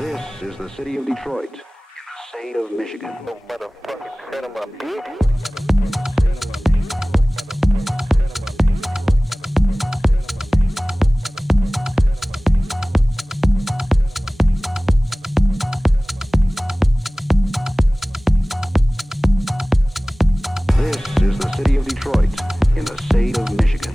This is the city of Detroit, in the state of Michigan.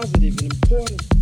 positive and important.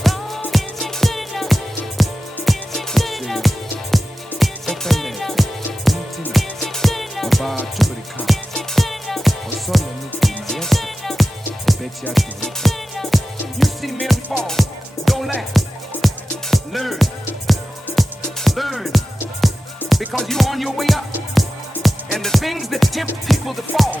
things that tempt people to fall,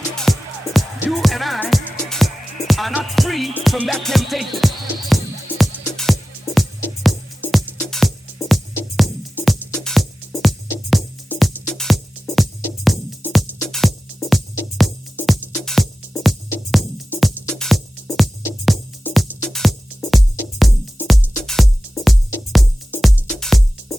you and I are not free from that temptation.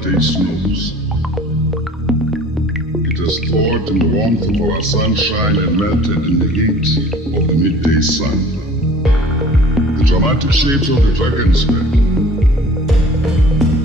Latter-day snows. It has thawed in the warmth of our sunshine and melted in the heat of the midday sun. The dramatic shapes of the Drakensberg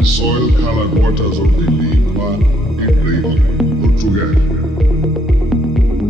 soil-colored waters of the Lekoa, Ibrahim, Portugal,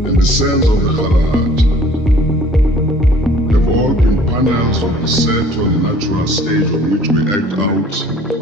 and the sands of the Kgalagadi have all been panels of the the natural stage on which we act out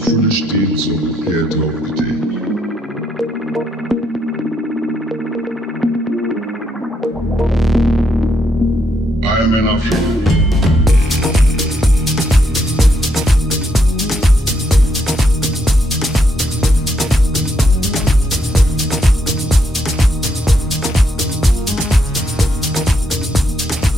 the foolish deeds of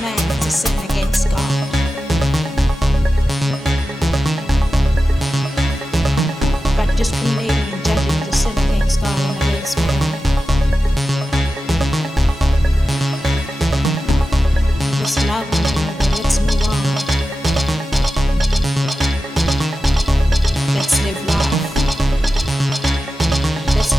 man to sin against God.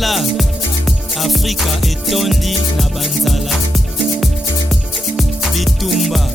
Tala afrika etondi na banzala. Bitumba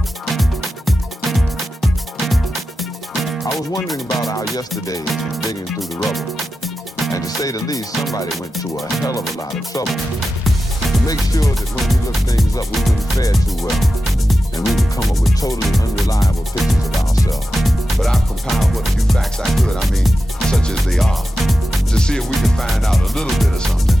facts I could, I mean, such as they are, to see if we can find out a little bit of something.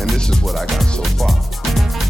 And this is what I got so far.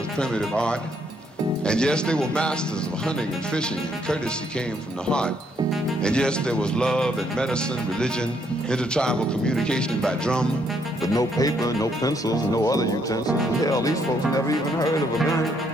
was primitive art. And yes, they were masters of hunting and fishing, and courtesy came from the heart. And yes, there was love and medicine, religion, intertribal communication by drum, but no paper, no pencils, no other utensils. Hell, these folks never even heard of a gun.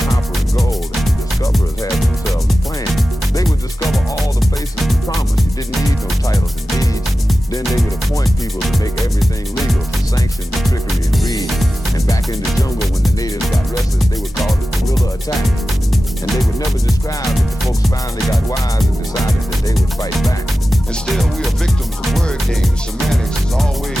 And still, we are victims of word games. Semantics is always